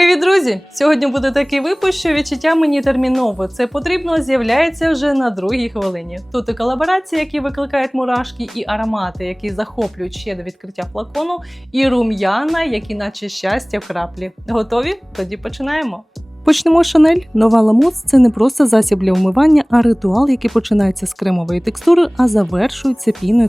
Привіт, друзі! Сьогодні буде такий випуск, що відчуття мені терміново. Це потрібно з'являється вже на другій хвилині. Тут і колаборації, які викликають мурашки, і аромати, які захоплюють ще до відкриття флакону, і рум'яна, які наче щастя в краплі. Готові? Тоді починаємо. Почнемо Шанель. Нова ламоц це не просто засіб для вмивання, а ритуал, який починається з кремової текстури, а завершується піною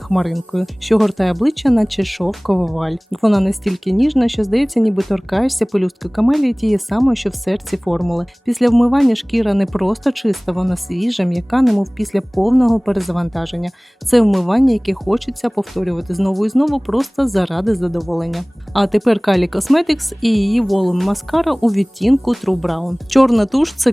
хмаринкою, що гортає обличчя, наче шовкова валь. Вона настільки ніжна, що здається, ніби торкаєшся пелюстки камелії тієї самої, що в серці формули. Після вмивання шкіра не просто чиста, вона свіжа, м'яка, немов після повного перезавантаження. Це вмивання, яке хочеться повторювати знову і знову, просто заради задоволення. А тепер Калі Cosmetics і її Volume Mascara у відтінку Brown. Чорна туш це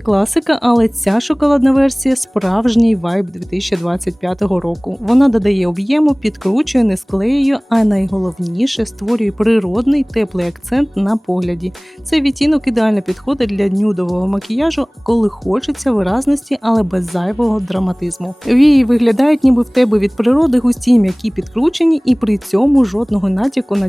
класика, але ця шоколадна версія справжній вайб 2025 року. Вона додає об'єму, підкручує, не склеює, а найголовніше створює природний теплий акцент на погляді. Цей відтінок ідеально підходить для нюдового макіяжу, коли хочеться виразності, але без зайвого драматизму. Вії виглядають, ніби в тебе від природи густі, м'які підкручені, і при цьому жодного натяку на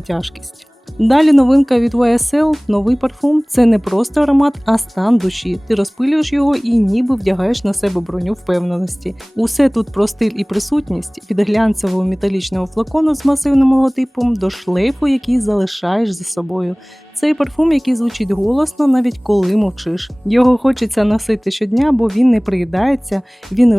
тяжкість. Далі новинка від YSL, новий парфум. Це не просто аромат, а стан душі. Ти розпилюєш його і ніби вдягаєш на себе броню впевненості. Усе тут про стиль і присутність від глянцевого металічного флакону з масивним логотипом до шлейфу, який залишаєш за собою. Цей парфум, який звучить голосно, навіть коли мовчиш. Його хочеться носити щодня, бо він не приїдається, він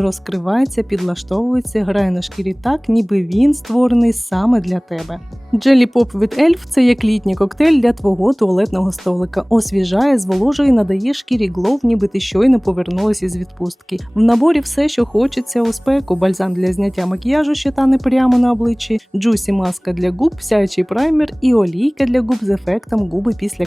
розкривається, підлаштовується, грає на шкірі так, ніби він створений саме для тебе. Джелі Поп від Ельф це як літній коктейль для твого туалетного столика. Освіжає, зволожує, надає шкірі глов, ніби ти щойно повернулася з відпустки. В наборі все, що хочеться у спеку, бальзам для зняття макіяжу, що тане прямо на обличчі, джусі маска для губ, сяючий праймер і олійка для губ з ефектом губи після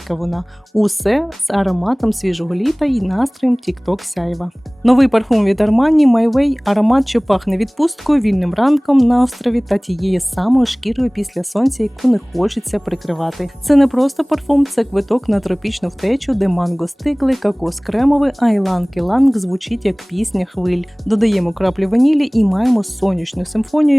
кавуна. Усе з ароматом свіжого літа і настроєм TikTok сяйва. Новий парфум від Armani Way – аромат, що пахне відпусткою, вільним ранком на острові та тією самою шкірою після сонця, яку не хочеться прикривати. Це не просто парфум, це квиток на тропічну втечу, де манго стигли, кокос кремовий, а іланг-іланг звучить як пісня хвиль. Додаємо краплі ванілі і маємо сонячну симфонію,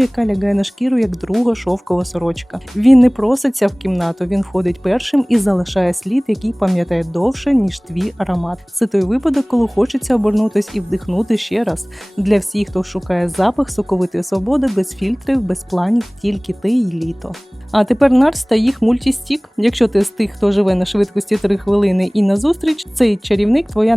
яка лягає на шкіру як друга шовкова сорочка. Він не проситься в кімнату, він входить першим і залишає слід, який пам'ятає довше, ніж твій аромат. Це той випадок, коли хочеться обернутись і вдихнути ще раз. Для всіх, хто шукає запах соковитої свободи без фільтрів, без планів, тільки ти й літо. А тепер Нарс та їх мультістік. Якщо ти з тих, хто живе на швидкості 3 хвилини і назустріч, цей чарівник твоя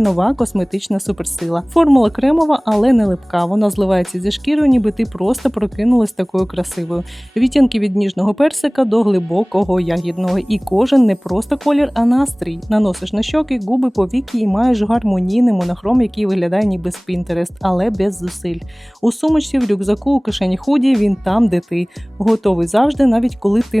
нова косметична суперсила. Формула кремова, але не липка. Вона зливається зі шкірою, ніби ти просто прокинулась такою красивою. Відтінки від ніжного персика до глибокого ягідного. І кожен не просто колір, а настрій. Наносиш на щоки, губи, повіки і маєш гармонійний монохром, який виглядає ніби з Pinterest, але без зусиль. У сумочці, в рюкзаку, у кишені худі він там, де ти. Готовий завжди, навіть коли ти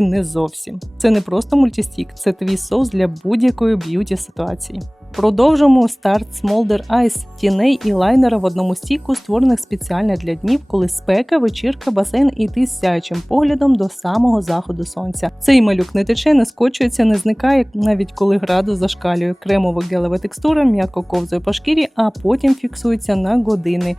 не зовсім. Це не просто мультістік, це твій соус для будь-якої б'юті ситуації. Продовжимо Start Smolder Ice – тіней і лайнера в одному стіку, створених спеціально для днів, коли спека, вечірка, басейн і ти з сяючим поглядом до самого заходу сонця. Цей малюк не тече, не скочується, не зникає, навіть коли градус зашкалює. Кремова гелева текстура, м'яко ковзує по шкірі, а потім фіксується на години.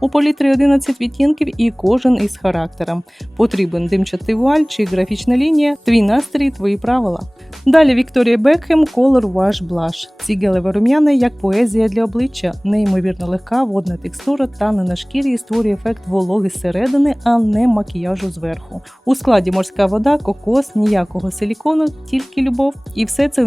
У палітрі 11 відтінків і кожен із характером. Потрібен димчатий вуаль чи графічна лінія, твій настрій, твої правила. Далі Вікторія Бекхем Color Wash Blush. Ці гелеві рум'яна як поезія для обличчя, неймовірно легка, водна текстура тане на шкірі і створює ефект вологи зсередини, а не макіяжу зверху. У складі морська вода, кокос, ніякого силікону, тільки любов. І все це в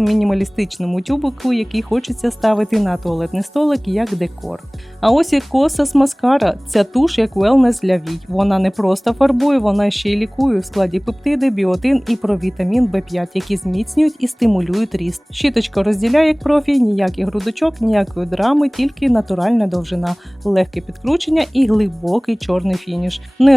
мінімалістичному тюбику, який хочеться ставити на туалетний столик як декор. А ось і Косас Маскара. Ця туш як велнес для вій. Вона не просто фарбує, вона ще й лікує в складі пептиди, біотин і провітамін В5, які зміцнюють і стимулюють ріст. Щіточка розділяє як профі, ніяких грудочок, ніякої драми, тільки натуральна довжина, легке підкручення і глибокий чорний фініш. Не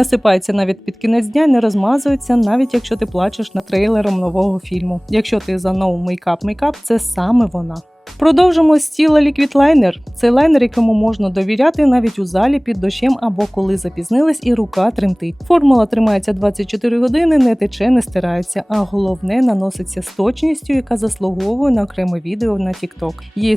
осипається навіть під кінець дня, не розмазується, навіть якщо ти плачеш над трейлером нового фільму. Якщо ти за ноу мейкап мейкап, це саме вона. Продовжимо з тіла Liquid Liner. Це лайнер, якому можна довіряти навіть у залі під дощем або коли запізнилась і рука тремтить. Формула тримається 24 години, не тече, не стирається, а головне наноситься з точністю, яка заслуговує на окреме відео на TikTok. Є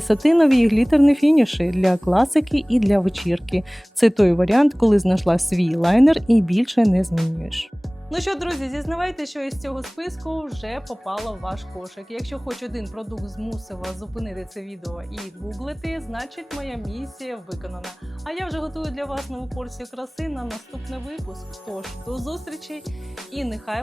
сатинові і глітерні фініші для класики і для вечірки. Це той варіант, коли знайшла свій лайнер і більше не змінюєш. Ну що, друзі, зізнавайте, що із цього списку вже попало в ваш кошик. Якщо хоч один продукт змусив вас зупинити це відео і гуглити, значить моя місія виконана. А я вже готую для вас нову порцію краси на наступний випуск. Тож до зустрічі і нехай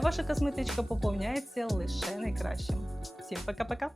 ваша косметичка поповняється лише найкращим. Всім пока-пока!